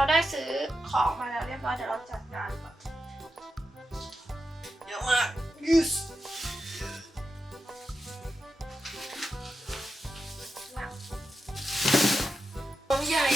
เราได้ซื้อของมาแล้วเรียบร้อยเดี๋ยวเราจัดการก่อนเยอะมาก yes ต้มใหญ่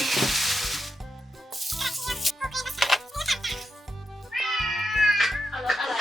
เอารสอะไร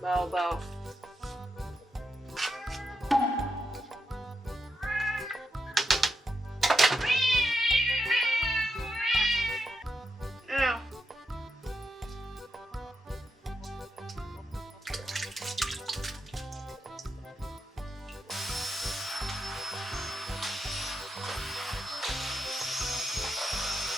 เบาเ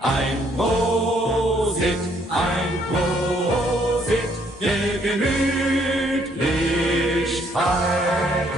Ein Prosit, ein Prosit der Gemütlichkeit.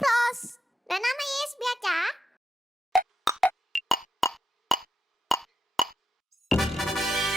พลสและน้ำไอเอสเบียร์จ๋า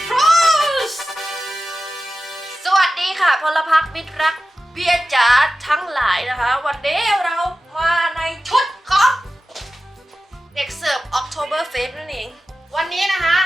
พรสสวัสดีค่ะพลพักมิตรรักเบียร์จ๋าทั้งหลายนะคะ วันนี้เรามาในชุดของ เด็กเสิร์ฟ October Fest นั่นเอง วันนี้นะคะ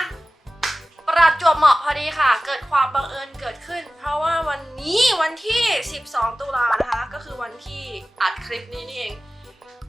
ประจวบเหมาะพอดีค่ะ เกิดความบังเอิญเกิดขึ้น เพราะว่าวันนี้วันที่ 12 ตุลานะคะ ก็คือวันที่อัดคลิปนี้นี่เอง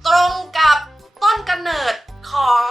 ตรงกับต้นกำเนิดของ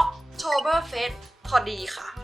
October Fest พอดีค่ะและและ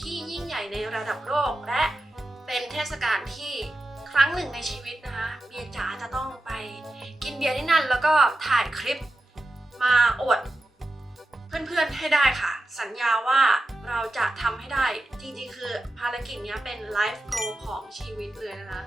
ที่ยิ่งใหญ่ในระดับโลก และเป็นเทศกาลที่ครั้งหนึ่งในชีวิตนะคะเบียร์จ๋าจะต้องไปกินเบียร์ที่นั่น แล้วก็ถ่ายคลิปมาอวดเพื่อนๆให้ได้ค่ะ สัญญาว่าเราจะทำให้ได้จริงๆ คือภารกิจนี้เป็นไลฟ์โกของชีวิตเลยนะคะ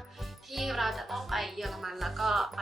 ที่เราจะต้องไปเยอรมันแล้วก็ไป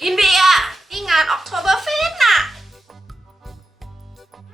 กินเบียร์ที่งาน October Fest น่ะ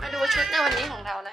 มาดูชุดในวันนี้ของเรานะ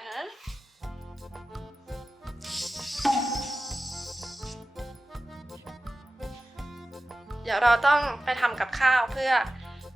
ดี๋ยวเราต้องไปทำกับข้าวเพื่อ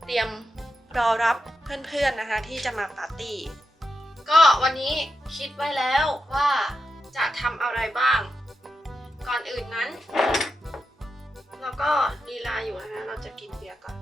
เตรียมรอรับเพื่อนๆนะคะที่จะมาปาร์ตี้ก็วันนี้คิดไว้แล้วว่าจะทำอะไรบ้าง ก่อนอื่นนั้น เราก็ลีลาอยู่นะคะเราจะกินเบียร์ก่อน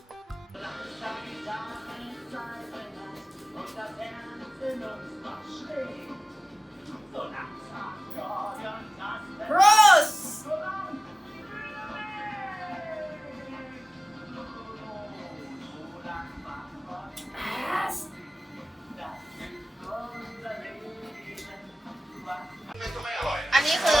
นนี้คือ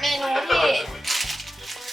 เมนูที่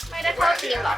ไม่ได้เข้าทีมหรอ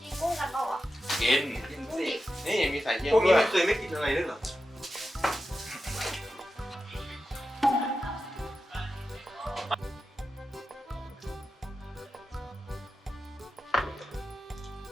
กินกุ้งกันเปล่าวะกินกุ้งดิบนี่มีใส่เยี่ยมพวกนี้ด้วยไม่เคยไม่กินอะไรด้วยเหรอ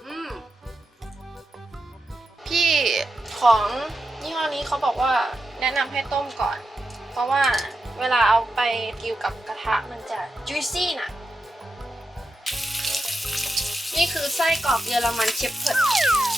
อืมพี่ของยี่ห้อนี้เขาบอกว่าแนะนำให้ต้มก่อนเพราะว่า เวลาเอาไปกิวกับกระทะมันจะ juicy น่ะนี่คือไส้กรอกเยอรมันเชฟเพิร์ด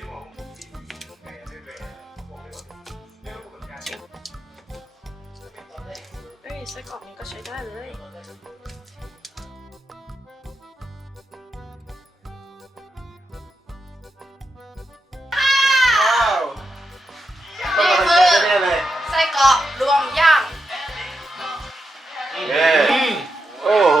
โอ้โห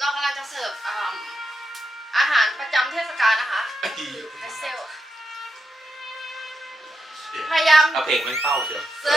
เรากำลังจะเสิร์ฟอ่าอาหารประจำเทศกาลนะคะเฮสเซลพยายามเอาเพลงมันเข้าเชียวซื้อ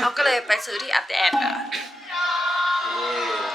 เราก็เลยไปซื้อที่อัตแอนอะ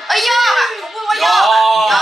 เอ้ยยอกอะเขาพูดว่ายอกอะยอ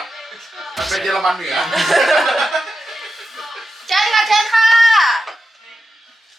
ก มันเป็นเยอรมันเหนือ เชิญค่ะเชิญ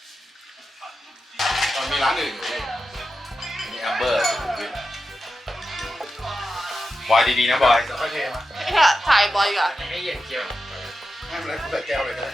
ค่ะตอนมีร้านอื่นอยู่นี่มีแอมเบอร์สุขุมวิทบอยดีๆนะบอยค่อยเทมาเนี่ยถ่ายบอยอะไม่เย็นเกียวไม่เป็นไรกูใส่แก้วเลยก็ได้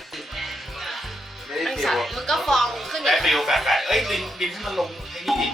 ไม่ได้ไอ้ฟิสัวตว์มึงก็ฟองขึ้นได้อีกฟิลแฝดๆเอ้ยลินลินให้มันลงไอ้นี่ดิ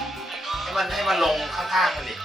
ให้มันให้มันลงข้างๆมันดิ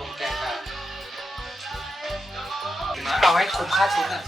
ลงแก้วเอาให้คุ้มค่าชุดอะ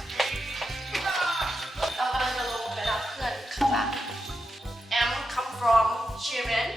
from c h i r e n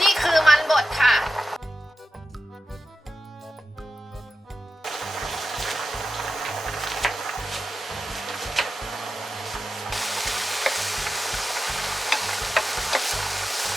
นี่คือมันบดค่ะ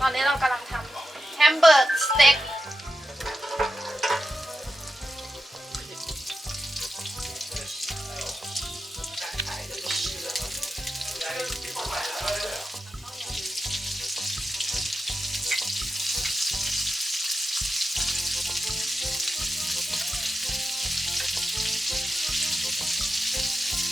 ตอนนี้เรากำลังทำแฮมเบอร์กสเต็ก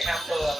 เฮ้ยแอมเบอร์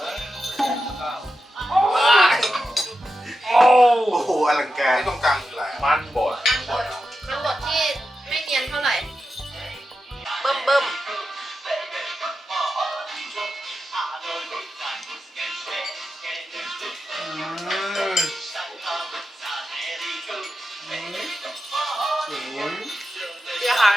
โอ้โหอลังการไอ้ตรงกลางคืออะไรมันบดมันบดมันบด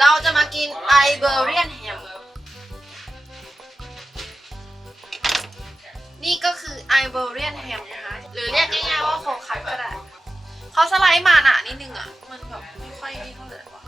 เราจะมากินไอเบอรียนแฮม นี่ก็คือไอเบอรียนแฮมนะคะ หรือเรียกง่ายๆว่าโคคัสก็ได้เขาสไลด์มาหนานิดนึงอะ มันแบบไม่ค่อยนี่เท่าไหร่ว่ะ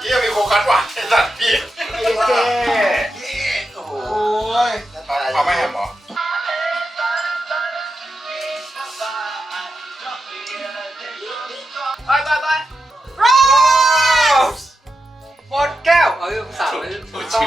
เยี่ยมีโคคัสหวานไอ้สัตว์พี่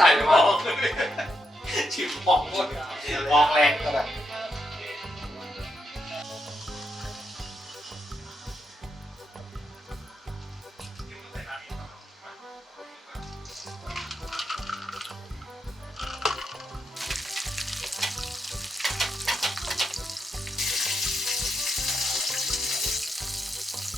ต้องใส่หมดชิมมองหมดมองแรงก็ได้เ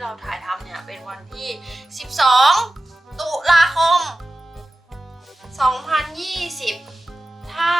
เราถ่ายทำเนี่ยเป็นวันที่ 12 ตุลาคม 2020 ถ้า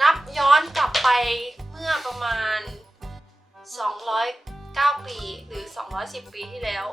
นับย้อนกลับไปเมื่อประมาณ 209 ปีหรือ 210 ปีที่แล้ว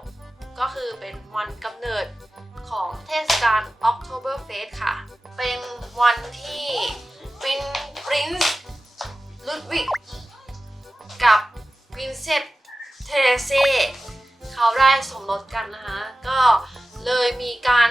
ก็คือเป็นวันกำเนิดของเทศกาล October Fest ค่ะ เป็นวันที่เป็นปรินซ์ลุดวิกกับปริน เซสเทเรเซเขาได้สมรสกันนะคะ ก็เลยมีการ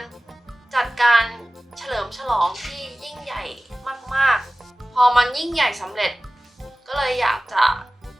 จัดการเฉลิมฉลองที่ยิ่งใหญ่มากๆ พอมันยิ่งใหญ่สำเร็จ ก็เลยอยากจะ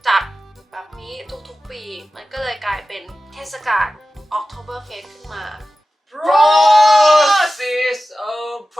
จัดแบบนี้ทุกๆปี มันก็เลยกลายเป็นเทศกาล October Fest ขึ้นมาโพสิสเออโพ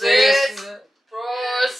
สิส Bros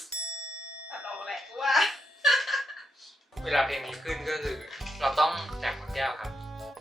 เวลาเพลงนี้ขึ้นก็คือ เราต้องแจกหมดแก้วครับ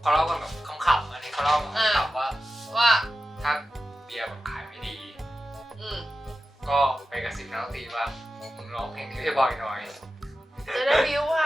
เขาเล่ากันแบบขำๆอันนี้เขาเล่ากันขำๆว่าว่าถ้าเบียร์แบบขายไม่ดี อืมก็ไปกระซิบนักดนตรีว่ามึงร้องเพลงที่พี่บอยหน่อยจะได้บิวอะ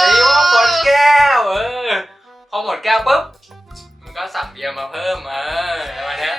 จะยิ่ว่าหมดแก้วเออพอหมดแก้วปุ๊บมึงก็สั่งเบียร์มาเพิ่มเอออะไรเนี้ย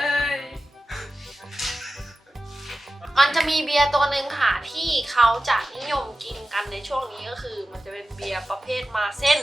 มันจะมีเบียร์ตัวหนึ่งค่ะที่เขาจะนิยมกินกันในช่วงนี้ก็คือ มันจะเป็นเบียร์ประเภทมาเส้น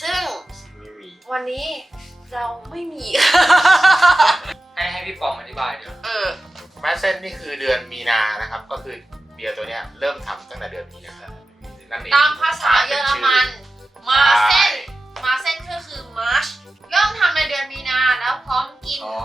ซึ่งไม่มีวันนี้เราไม่มี ให้ให้พี่ป๋องอธิบายเดี๋ยวเออแมสเส้นนี่คือเดือนมีนานะครับ ก็คือเบียร์ตัวเนี้ยเริ่มทำตั้งแต่เดือนมีนานั่นเองตามภาษาเยอรมัน มาเส้น มาเส้นก็คือมาร์ช เริ่มทำในเดือนมีนาแล้วพร้อมกินอ๋อ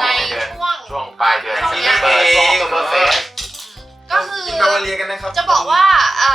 ในเดือนช่วง ช่วงปลายเดือนช่วงซีเนี้ยเบอร์ช่วงตัวเบอร์เฟสก็คือกินบาวาเรียกันนะครับจะบอกว่าเอ่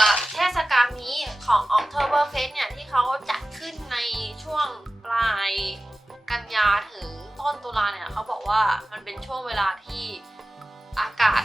อเทศกาลนี้ของ October Fest เนี่ย ที่เขาจัดขึ้นในช่วงปลายกันยาถึงต้นตุลาเนี่ยเขาบอกว่ามันเป็นช่วงเวลาที่อากาศ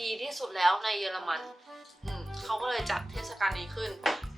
ดีที่สุดแล้วในเยอรมันอืมเขาก็เลยจัดเทศกาลนี้ขึ้น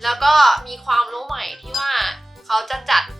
แล้วก็มีความรู้ใหม่ที่ว่าเขาจะจัดอยู่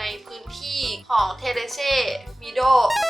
ในพื้นที่ของเทเรเซ่มิโด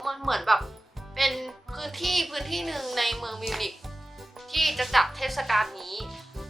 มันเหมือนแบบเป็นพื้นที่พื้นที่หนึ่งในเมืองมิวนิกที่จะจัดเทศกาลนี้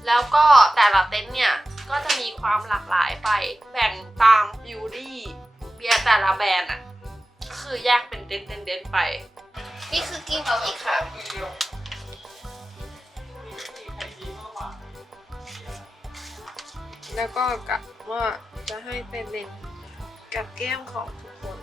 แล้วก็แต่ละเต็นท์เนี่ยก็จะมีความหลากหลายไปแบ่งตามบิวตี้เบียร์แต่ละแบรนด์อะคือแยกเป็นเต็นท์เต็นท์เต็นไป นี่คือกินเขาอีกค่ะแล้วก็กะว่าจะให้เป็นเมน กับแก้มของทุกคน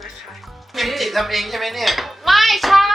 นะคะเข็มจิตทำเองใช่ไหมเนี่ยไม่ใช่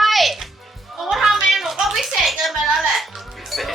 หนูทำเองหนูก็พิเศษเกินไปแล้วแหละ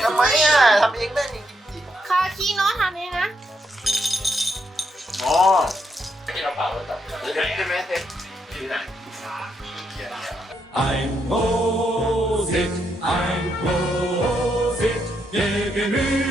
ทำไมอะทำเองได้นี่กิมจิคาคีเนาะทำเองนะอ๋อที่เราเป่าแล้วตัดใช่ไหมเต็ม Ein Prosit, ein Prosit der Gemütlichkeit.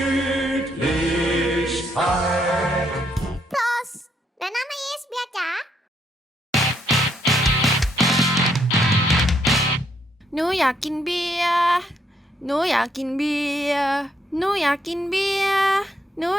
ากกินเบียร์ หนูอยากกินเบียร์ หนูอยากกินเบียร์